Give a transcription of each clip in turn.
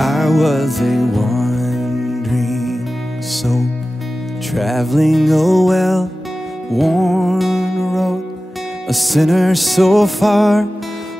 I was a wandering soul, traveling a well worn road, a sinner so far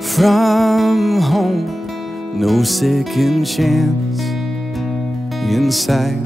from home, no second chance in sight.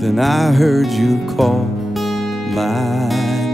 Then I heard you call my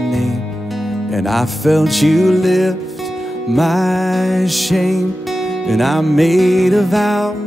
name, and I felt you lift my shame, and I made a vow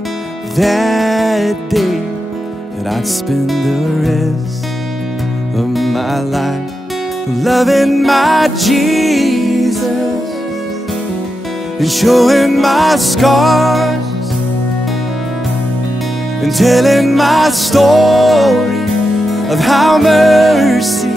that day that I'd spend the rest of my life loving my Jesus and showing my scars and telling my story of how mercy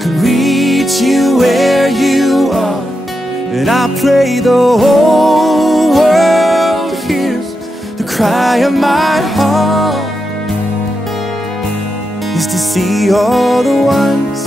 can reach you where you are. And I pray the whole cry of my heart is to see all the ones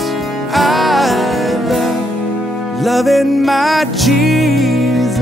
I love loving my Jesus.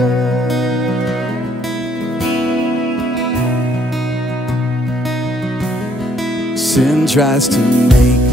Sin tries to make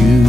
you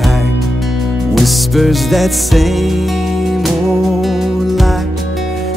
hide, whispers that same old lie.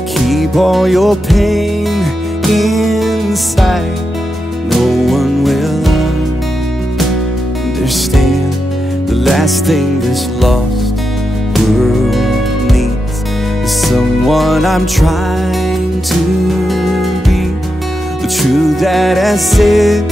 Keep all your pain inside. No one will understand the last thing this lost world needs is someone I'm trying to be. The truth that has set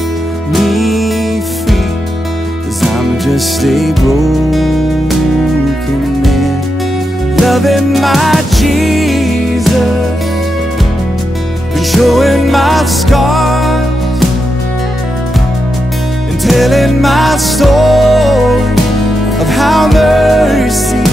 me free. Cause I'm just a broken man, loving my showing my scars and telling my story of how mercy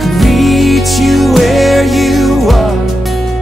can reach you where you are.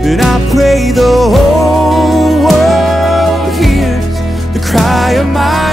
And I pray the whole world hears the cry of my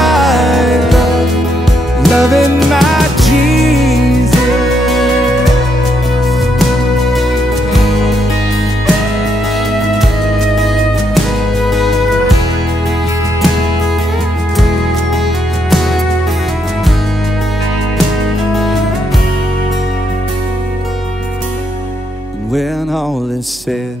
all is said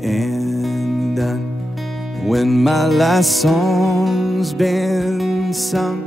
and done, when my last song's been sung,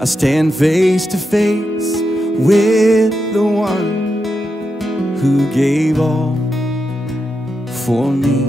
I stand face to face with the one who gave all for me.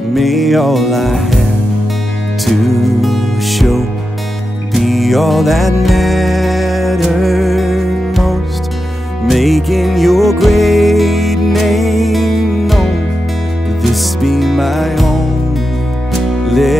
May all I have to show be all that mattered most, making your great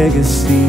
legacy.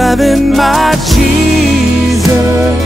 Loving my Jesus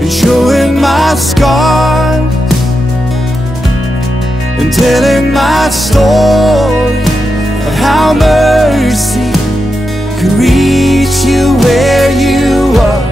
and showing my scars and telling my story of how mercy could reach you where you are.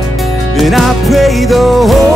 And I pray the whole